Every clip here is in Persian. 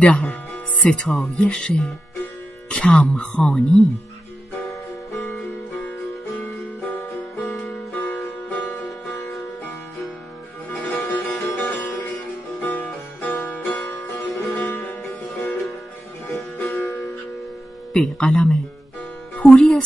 در ستایش کمخانی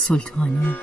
سلطانی.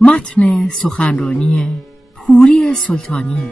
متن سخنرانی پوری سلطانی.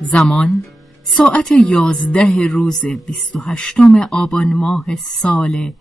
زمان ساعت یازده روز بیست و هشتم آبان ماه سال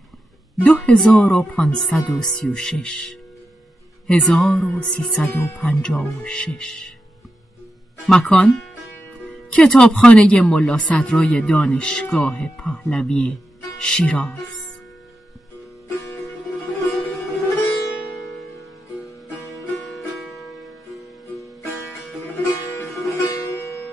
دو هزار و پانصد و سی و شش. هزار و سیصد و پنجاه و شش. مکان کتابخانه ملا صدرای دانشگاه پهلوی شیراز.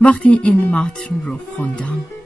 وقتی این متن رو خوندم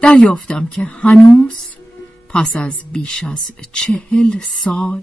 دریافتم که هنوز پس از بیش از چهل سال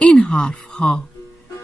این حرف ها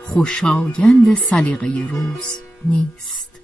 خوشایند سلیقه روز نیست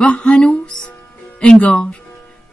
و هنوز انگار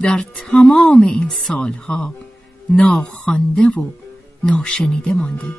در تمام این سالها ناخوانده و ناشنیده مانده.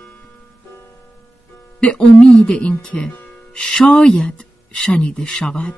به امید اینکه شاید شنیده شود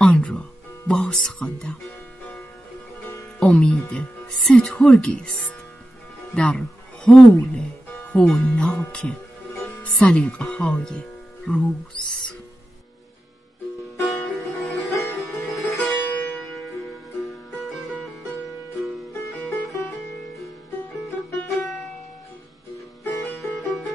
آن را باز خواندم امید سترگی است در حول هولناک سلیقه های روز.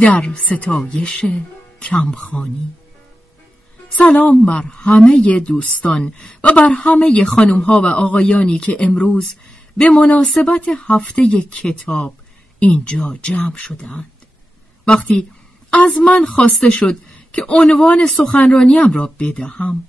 در ستایش کمخانی. سلام بر همه دوستان و بر همه خانم ها و آقایانی که امروز به مناسبت هفته کتاب اینجا جمع شدند وقتی از من خواسته شد که عنوان سخنرانیم را بدهم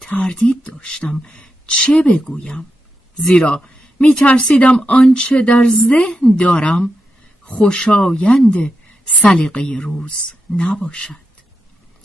تردید داشتم چه بگویم. زیرا می ترسیدم آنچه در ذهن دارم خوشایند سلیقه روز نباشد.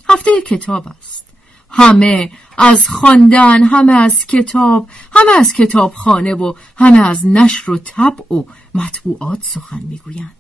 هفته کتاب است. همه از خواندن همه از کتاب همه از کتابخانه و همه از نشر و طبع و مطبوعات سخن می‌گویند.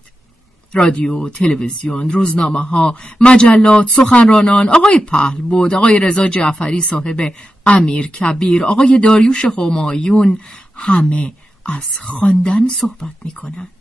رادیو، تلویزیون، روزنامه ها، مجلات، سخنرانان، آقای پهل بود، آقای رضا جعفری صاحب امیر کبیر، آقای داریوش همایون همه از خواندن صحبت می کنند.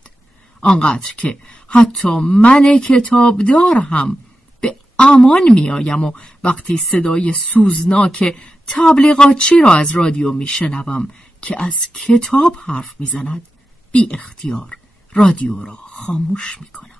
آنقدر که حتی من کتابدار هم به امان میآیم و وقتی صدای سوزناک تبلیغاتچی را از رادیو میشنوم که از کتاب حرف می‌زند بی اختیار رادیو را خاموش می‌کنم.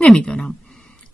نمی‌دانم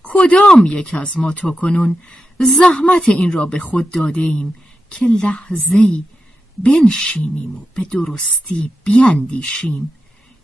کدام یک از ما تو کنون زحمت این را به خود داده ایم که لحظه بنشینیم و به درستی بیاندیشیم.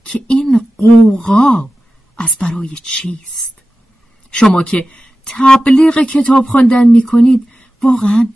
که این قوقا از برای چیست؟ شما که تبلیغ کتاب خواندن می کنید واقعا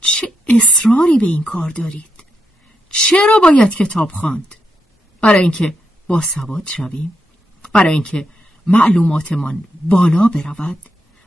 چه اصراری به این کار دارید؟ چرا باید کتاب خواند؟ برای اینکه با سواد شویم برای اینکه معلوماتمان بالا برود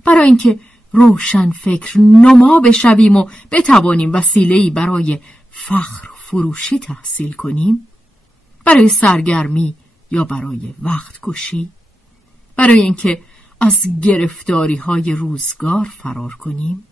برای اینکه روشن فکر نما بشویم و بتوانیم وسیله‌ای برای فخر فروشی تحصیل کنیم برای سرگرمی یا برای وقت کشی؟ برای اینکه از گرفتاری های روزگار فرار کنیم؟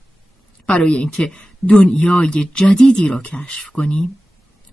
برای اینکه دنیای جدیدی را کشف کنیم؟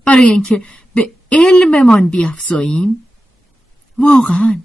برای اینکه به علممان بیافزاییم؟ واقعا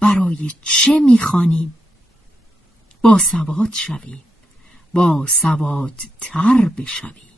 برای چه می‌خوانیم؟ با سواد شویم با سواد تر بشویم.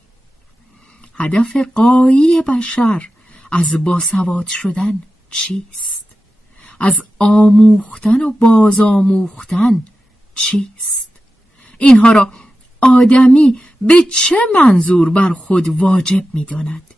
هدف قایی بشر از باسواد شدن چیست از آموختن و بازآموختن چیست اینها را آدمی به چه منظور بر خود واجب می داند؟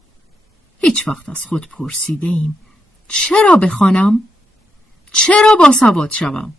هیچ وقت از خود پرسیده ایم چرا بخوانم؟ چرا با سواد شوم؟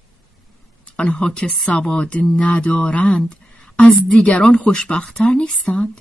آنها که سواد ندارند از دیگران خوشبختتر نیستند؟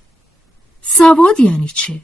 سواد یعنی چه؟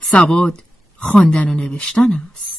سواد خواندن و نوشتن است.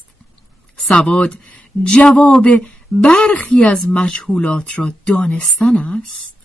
سواد جواب برخی از مجهولات را دانستن است.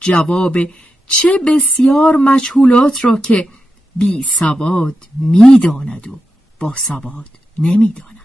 جواب چه بسیار مجهولات را که بی سواد می‌داند و با سواد نمی‌داند.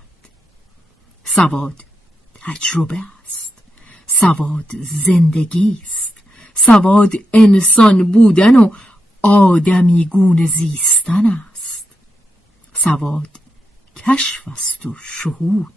سواد تجربه است. سواد زندگی است. سواد انسان بودن و آدمیگون زیستن است سواد کشف است و شهود.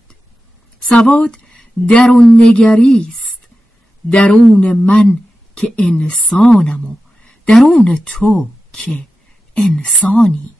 سواد درون نگری است. درون من که انسانم و درون تو که انسانی.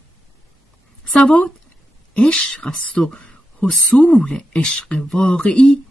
سواد عشق است و حصول عشق واقعی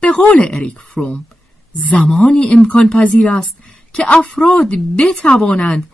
به قول اریک فروم زمانی امکان پذیر است که افراد بتوانند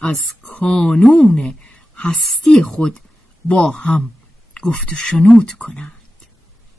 از کانون هستی خود با هم گفت و شنود کنند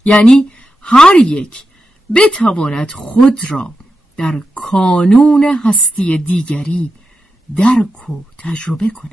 یعنی هر یک بتواند خود را در کانون هستی دیگری درک و تجربه کند.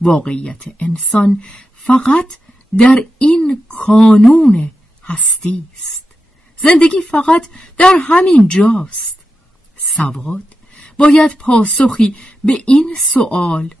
واقعیت انسان فقط در این کانون هستی است. زندگی فقط در همین جاست. سواد باید پاسخی به این سوال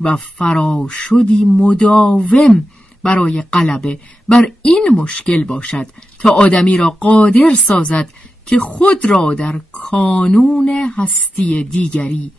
و فراشدی مداوم برای غلبه بر این مشکل باشد تا آدمی را قادر سازد که خود را در کانون هستی دیگری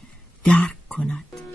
درک کند.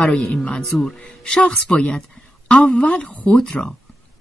برای این منظور شخص باید اول خود را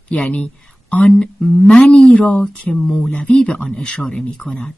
یعنی آن منی را که مولوی به آن اشاره می کند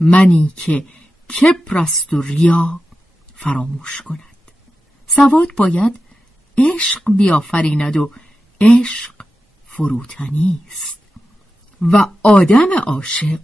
منی که کپرست و ریا فراموش کند. سواد باید عشق بیافریند و عشق فروتنی است. و آدم عاشق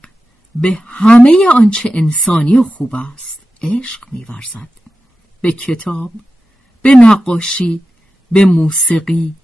به همه آنچه انسانی و خوب است عشق میورزد. به کتاب به نقاشی به موسیقی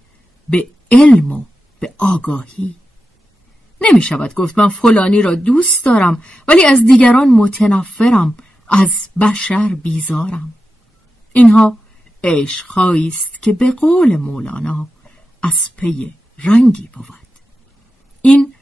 به علم و به آگاهی. نمی شود گفت من فلانی را دوست دارم ولی از دیگران متنفرم از بشر بیزارم. اینها عشقهایی است که به قول مولانا از پی رنگی بود. این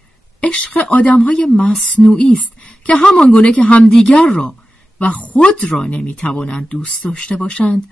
عشق آدمهای مصنوعی است که همان گونه که همدیگر را و خود را نمی‌توانند دوست داشته باشند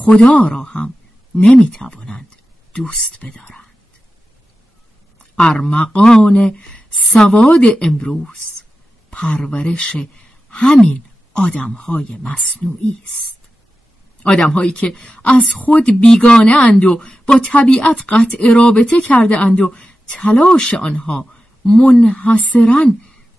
خدا را هم نمی‌توانند دوست بدارند. ارمغان سواد امروز پرورش همین آدمهای مصنوعی است. آدمهایی که از خود بیگانه اند و با طبیعت قطع رابطه کرده اند و تلاش آنها منحصرا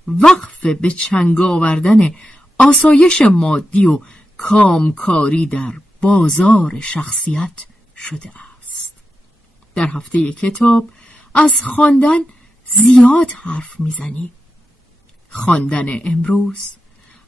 وقف به چنگ آوردن آسایش مادی و کامکاری در بازار شخصیت شده است. در هفته کتاب از خواندن زیاد حرف می‌زنیم خواندن امروز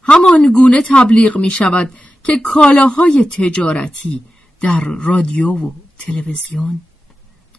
همان گونه تبلیغ می شود که کالاهای تجارتی در رادیو و تلویزیون.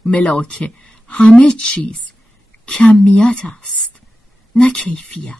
ملاک همه چیز کمیت است نه کیفیت.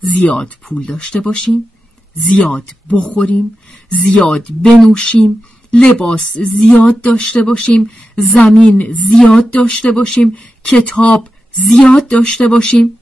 زیاد پول داشته باشیم زیاد بخوریم زیاد بنوشیم لباس زیاد داشته باشیم زمین زیاد داشته باشیم کتاب زیاد داشته باشیم.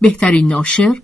بهترین ناشر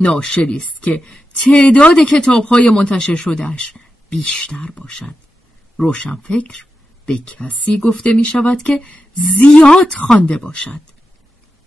ناشری است که تعداد کتابهای منتشر شدهش بیشتر باشد. روشنفکر به کسی گفته می شود که زیاد خوانده باشد.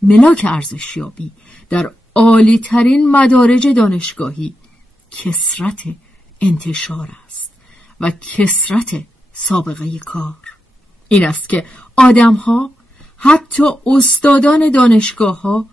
ملاک ارزشیابی در عالی ترین مدارج دانشگاهی کسرت انتشار است و کسرت سابقه کار. این است که آدمها حتی استادان دانشگاه ها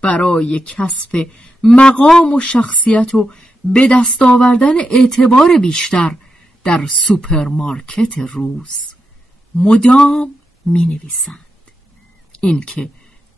برای کسب مقام و شخصیت و به دست آوردن اعتبار بیشتر در سوپرمارکت روز مدام می نویسند اینکه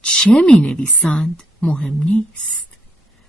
چه می نویسند مهم نیست.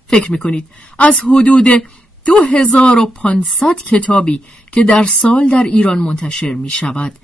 فکر می کنید از حدود 2500 کتابی که در سال در ایران منتشر می شود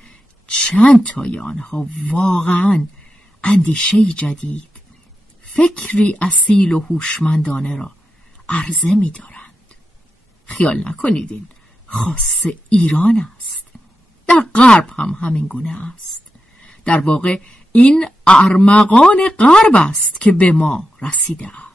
چند تای آنها؟ واقعا اندیشه جدید. فکری اصیل و هوشمندانه را عرضه می دارند. خیال نکنید این خاص ایران است. در غرب هم همین گونه است. در واقع این ارمغان غرب است که به ما رسیده است.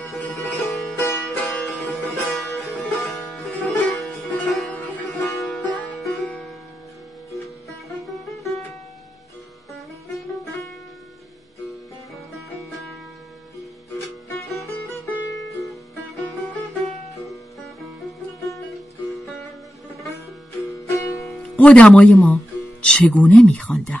قدمای ما چگونه میخواندند؟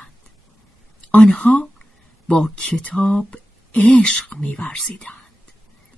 آنها با کتاب عشق میورزیدند.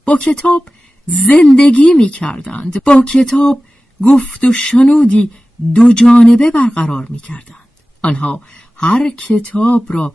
با کتاب زندگی می‌کردند. با کتاب گفت و شنودی دو جانبه برقرار می‌کردند. آنها هر کتاب را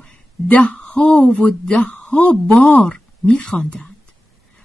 ده ها و ده ها بار میخواندند.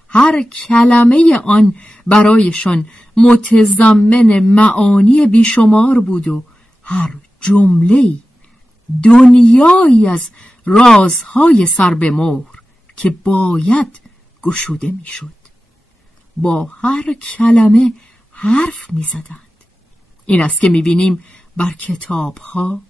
هر کلمه آن برایشان متضمن معانی بیشمار بود و هر جمله دنیایی از رازهای سر به مهر که باید گشوده می‌شد. با هر کلمه حرف می‌زدند. این است که می‌بینیم بر کتابها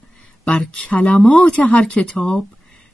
بر کلمات هر کتاب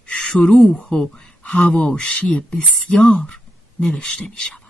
شروح و هواشی بسیار نوشته می شود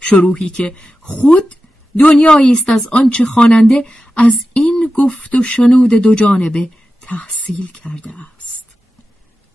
شروحی که خود دنیایی است از آنچه خواننده از این گفت و شنود دو جانبه تحصیل کرده است.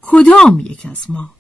کدام یک از ما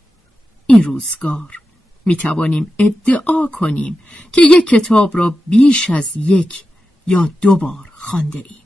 این روزگار می توانیم ادعا کنیم که یک کتاب را بیش از یک یا دو بار خانده ایم؟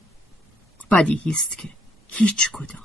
بدیهی است که هیچ کدام.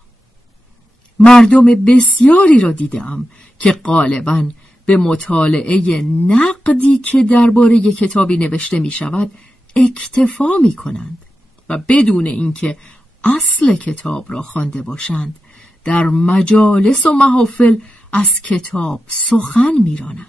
مردم بسیاری را دیدم که غالبا به مطالعه نقدی که درباره کتابی نوشته می شود اکتفا می کنند و بدون اینکه اصل کتاب را خوانده باشند در مجالس و محافل از کتاب سخن میرانند.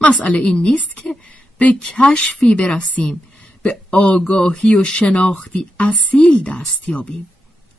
مسئله این نیست که به کشفی برسیم به آگاهی و شناختی اصیل دست یابیم.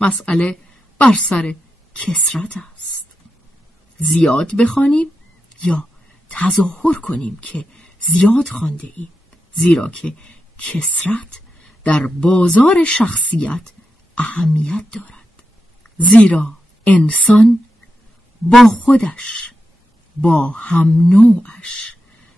مسئله بر سر کسرت است. زیاد بخوانیم یا تظاهر کنیم که زیاد خوانده ایم. زیرا که کسرت در بازار شخصیت اهمیت دارد. زیرا انسان با خودش با هم نوعش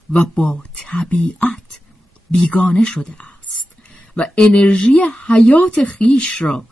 و با طبیعت بیگانه شده است و انرژی حیات خیش را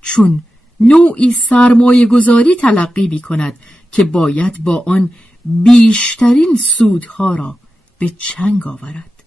چون نوعی سرمایه گذاری تلقی می کند که باید با آن بیشترین سودها را به چنگ آورد.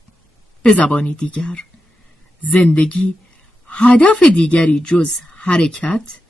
به زبانی دیگر زندگی هدف دیگری جز حرکت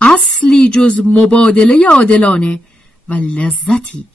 اصلی جز مبادله عادلانه و لذتی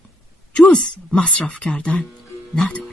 جز مصرف کردن ندارد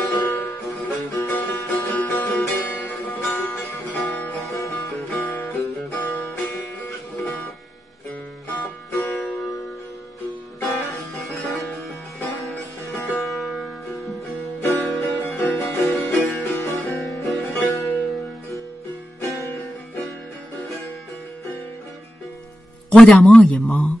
قدمای ما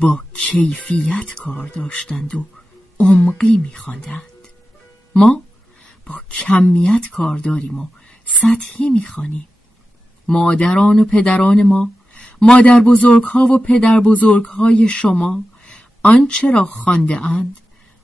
با کیفیت کار داشتند و عمقی میخواندند. ما با کمیت کار داریم و سطحی می‌خوانیم. مادران و پدران ما مادر بزرگ ها و پدر بزرگ های شما آنچه را خانده اند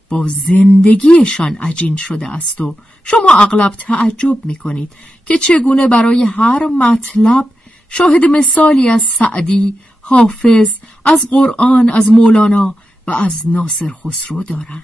با زندگیشان عجین شده است و شما اغلب تعجب می کنید که چگونه برای هر مطلب شاهد مثالی از سعدی، حافظ، از قرآن، از مولانا و از ناصر خسرو دارند.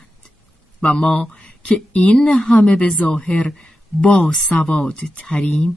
و ما که این همه به ظاهر با سواد تریم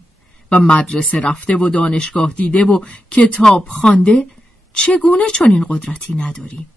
و مدرسه رفته و دانشگاه دیده و کتاب خوانده چگونه چنین قدرتی نداریم؟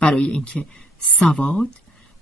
برای اینکه سواد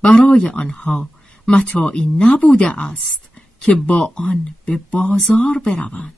برای آنها متاعی نبوده است که با آن به بازار بروند.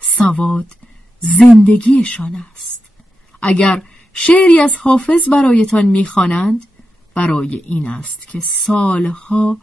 سواد زندگیشان است. اگر شعری از حافظ برایتان می‌خوانند برای این است که سالها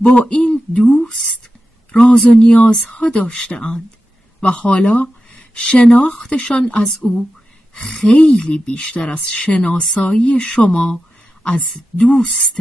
با این دوست راز و نیازها داشتهاند و حالا شناختشان از او خیلی بیشتر از شناسایی شما از دوست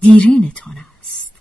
دیرینتان است.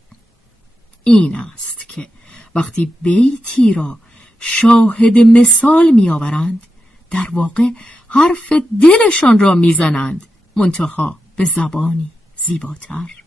این است که وقتی بیتی را شاهد مثال میآورند در واقع حرف دلشان را می‌زنند. منتها به زبانی زیباتر.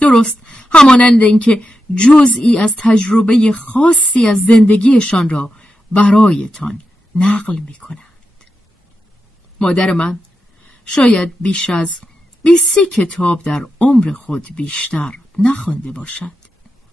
درست همانند اینکه جزئی از تجربه خاصی از زندگیشان را برایتان نقل می کنند. مادر من شاید بیش از بیسی کتاب در عمر خود بیشتر نخوانده باشد.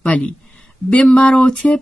ولی به مراتب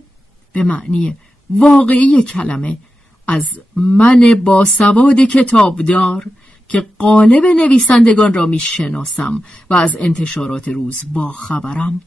به معنی واقعی کلمه از من با سواد کتابدار که قالب نویسندگان را می‌شناسم و از انتشارات روز با خبرم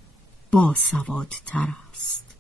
با سواد تر است.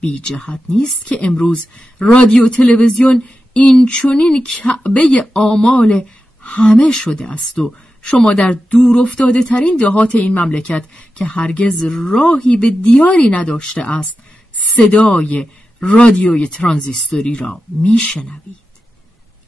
بی جهت نیست که امروز رادیو تلویزیون این چونین کعبه آمال همه شده است و شما در دور افتاده ترین دهات این مملکت که هرگز راهی به دیاری نداشته است صدای رادیوی ترانزیستوری را میشنوید.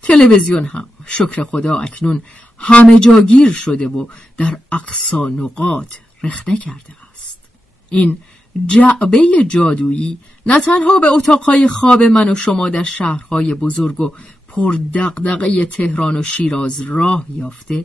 تلویزیون هم. شکر خدا اکنون همه جاگیر شده و در اقصا نقاط رخنه کرده است. این جعبه جادویی نه تنها به اتاقهای خواب من و شما در شهرهای بزرگ و پر دقدقه تهران و شیراز راه یافته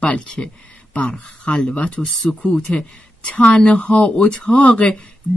بلکه بر خلوت و سکوت تنها اتاق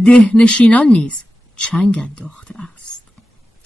دهنشینان نیز چنگ انداخته است.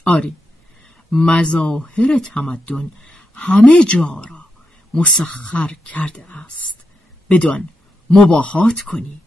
آری مظاهر تمدن همه جا را مسخر کرده است. بدان مباهات کنی.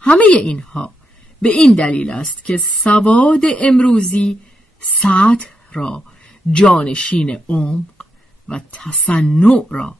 همه اینها به این دلیل است که سواد امروزی سطح را جانشین عمق و تصنع را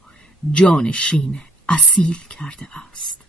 جانشین اصیل کرده است.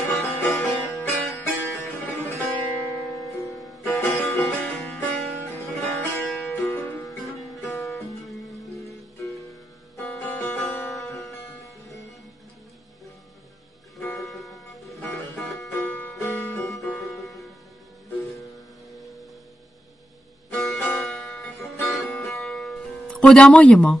قدمای ما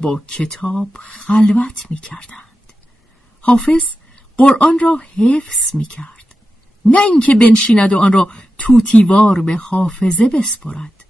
با کتاب خلوت می کردند. حافظ قرآن را حفظ می کرد. نه اینکه بنشیند و آن را توتیوار به حافظه بسپرد.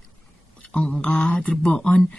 آنقدر با آن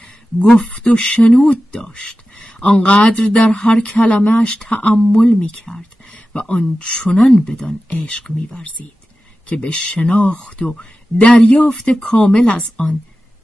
گفت و شنود داشت. آنقدر در هر کلمهش تأمل می کرد و آن چنان بدان عشق می برزید که به شناخت و دریافت کامل از آن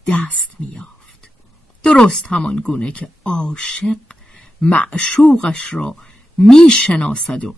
دست میافت درست همان گونه که عاشق معشوقش را می‌شناسد و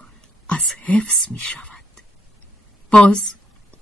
از حفظ می شود باز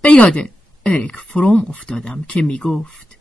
به یاد اریک فروم افتادم که می گفت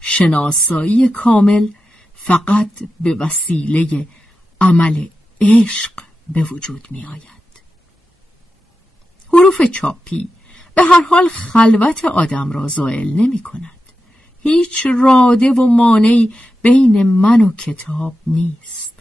شناسایی کامل فقط به وسیله عمل عشق به وجود می آید حروف چاپی به هر حال خلوت آدم را زائل نمی کند هیچ راده و مانعی بین من و کتاب نیست.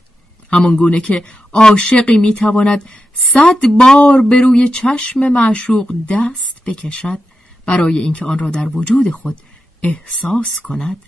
همان گونه که عاشقی می‌تواند صد بار به روی چشم معشوق دست بکشد برای اینکه آن را در وجود خود احساس کند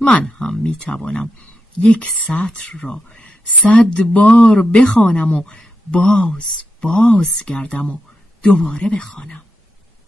من هم می‌توانم یک سطر را صد بار بخوانم و باز باز گردم و دوباره بخوانم.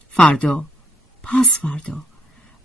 فردا پس فردا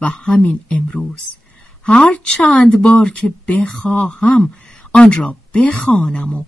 و همین امروز هر چند بار که بخواهم آن را بخوانم و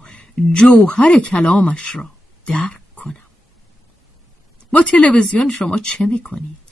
جوهر کلامش را درک کنم با تلویزیون شما چه می‌کنید؟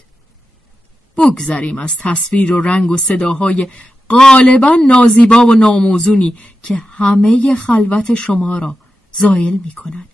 بگذریم از تصویر و رنگ و صداهای غالبا نازیبا و ناموزونی که همه خلوت شما را زایل می کند.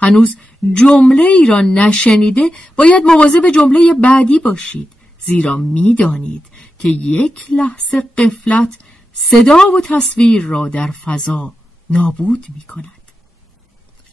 هنوز جمله ای را نشنیده باید مواظب جمله بعدی باشید زیرا می‌دانید که یک لحظه قفلت صدا و تصویر را در فضا نابود می کند.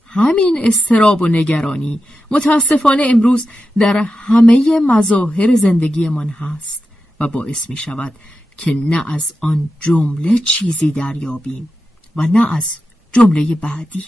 همین استراب و نگرانی متاسفانه امروز در همه مظاهر زندگیمان هست و باعث می شود که نه از آن جمله چیزی دریابیم و نه از جمله بعدی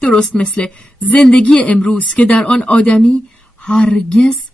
درست مثل زندگی امروز که در آن آدمی هرگز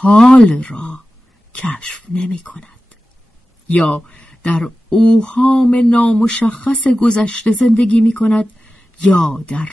حال را کشف نمی کند. یا در اوهام نامشخص گذشته زندگی می کند یا در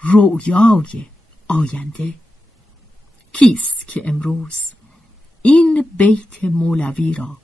رویای آینده. کیست که امروز این بیت مولوی را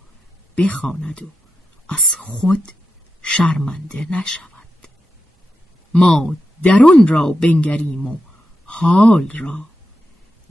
بخواند و از خود شرمنده نشود؟ ما درون را بنگریم و حال را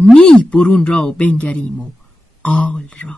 نی برون را بنگریم و قال را.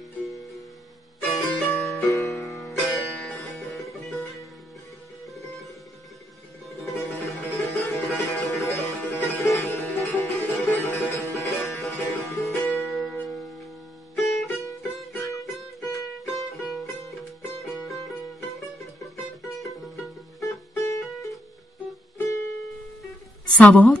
سواد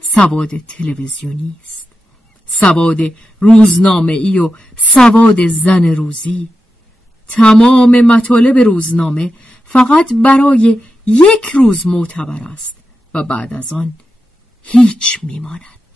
سواد تلویزیونی است. سواد روزنامه ای و سواد زن روزی. تمام مطالب روزنامه فقط برای یک روز معتبر است و بعد از آن هیچ میماند.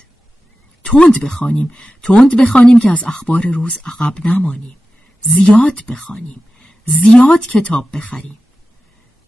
تند بخوانیم تند بخوانیم که از اخبار روز عقب نمانیم. زیاد بخوانیم زیاد کتاب بخریم.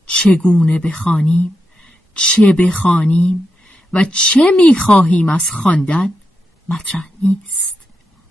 چگونه بخوانیم؟ چه بخوانیم و چه می‌خواهیم از خواندن مطرح نیست.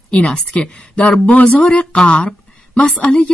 این است که در بازار غرب مسئله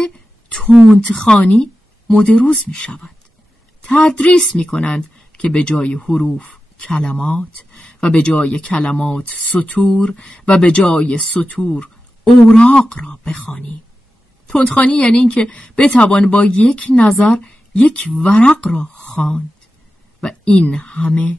تندخانی مدروز می شود تدریس می کنند که به جای حروف کلمات و به جای کلمات سطور و به جای سطور اوراق را بخوانیم. تندخانی یعنی اینکه بتوان با یک نظر یک ورق را خواند. و این همه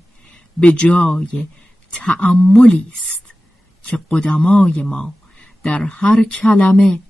به جای تأملی است که قدمای ما در هر کلمه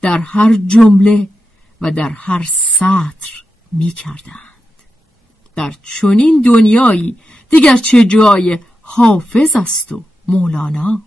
در هر جمله و در هر سطر می کردند. در چنین دنیایی دیگر چه جای حافظ است و مولانا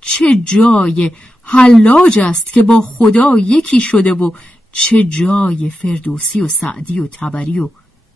چه جای حلاج است که با خدا یکی شده و چه جای فردوسی و سعدی و تبری و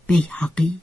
بیحقی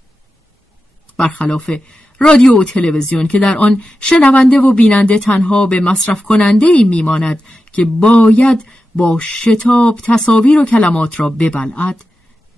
برخلاف رادیو و تلویزیون که در آن شنونده و بیننده تنها به مصرف کننده ای میماند که باید با شتاب تصاویر و کلمات را ببلعد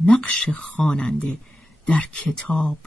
نقش خواننده در کتاب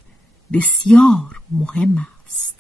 بسیار مهم است.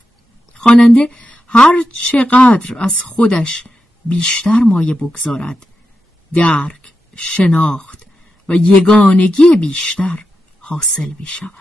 خواننده هر چقدر از خودش بیشتر مایه بگذارد درک شناخت و یگانگی بیشتر حاصل می شود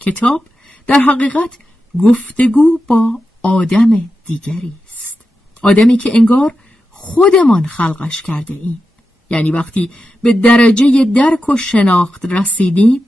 کتاب در حقیقت گفتگو با آدم دیگری است. آدمی که انگار خودمان خلقش کرده ایم. یعنی وقتی به درجه درک و شناخت رسیدیم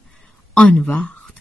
آن وقت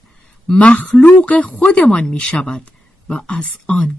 مخلوق خودمان می شود و از آن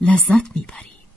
لذت می بریم.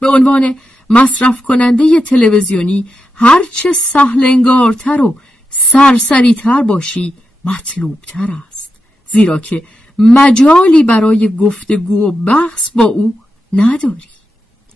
به عنوان مصرف کننده تلویزیونی هرچه سهلنگارتر و سرسریتر باشی مطلوبتر است. زیرا که مجالی برای گفتگو و بحث با او نداری.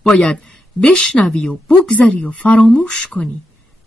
باید بشنوی و بگذری و فراموش کنی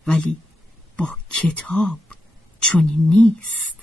ولی با کتاب چنین نیست.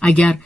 اگر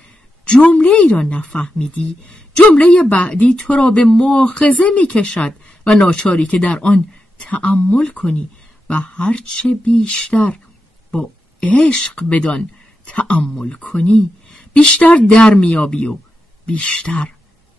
جمله ای را نفهمیدی جمله بعدی تو را به مؤاخذه می کشد و ناچاری که در آن تأمل کنی و هرچه بیشتر با عشق بدان تأمل کنی بیشتر در میابی و بیشتر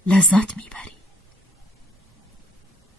لذت می‌بری.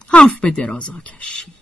حرف به درازا کشید.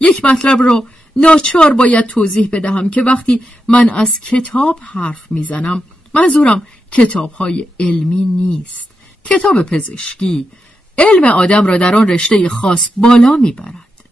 یک مطلب را ناچار باید توضیح بدهم که وقتی من از کتاب حرف می‌زنم منظورم کتاب های علمی نیست. کتاب پزشکی علم آدم را در آن رشته خاص بالا می‌برد.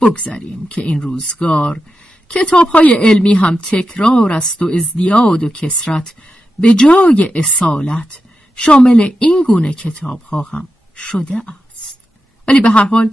بگذاریم که این روزگار کتاب های علمی هم تکرار است و ازدیاد و کسرت به جای اصالت شامل این گونه کتاب ها هم شده است ولی به هر حال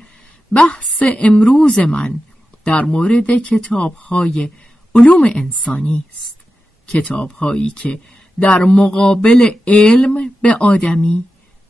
بحث امروز من در مورد کتاب های علوم انسانی است کتاب هایی که در مقابل علم به آدمی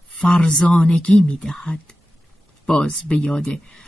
فرزانگی می دهد. باز به یاد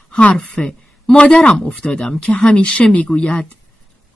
حرف مادرم افتادم که همیشه می‌گوید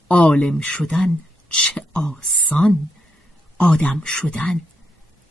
عالم شدن چه آسان آدم شدن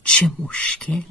چه مشکل.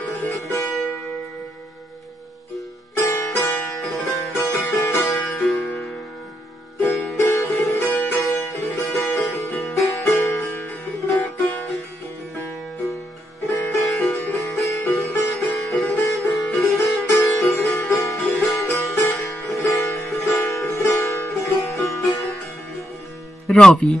راوی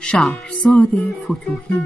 شهرزاد فتوهی.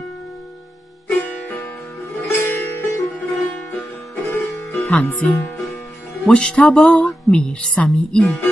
تنظیم مجتبا میرسمیعی.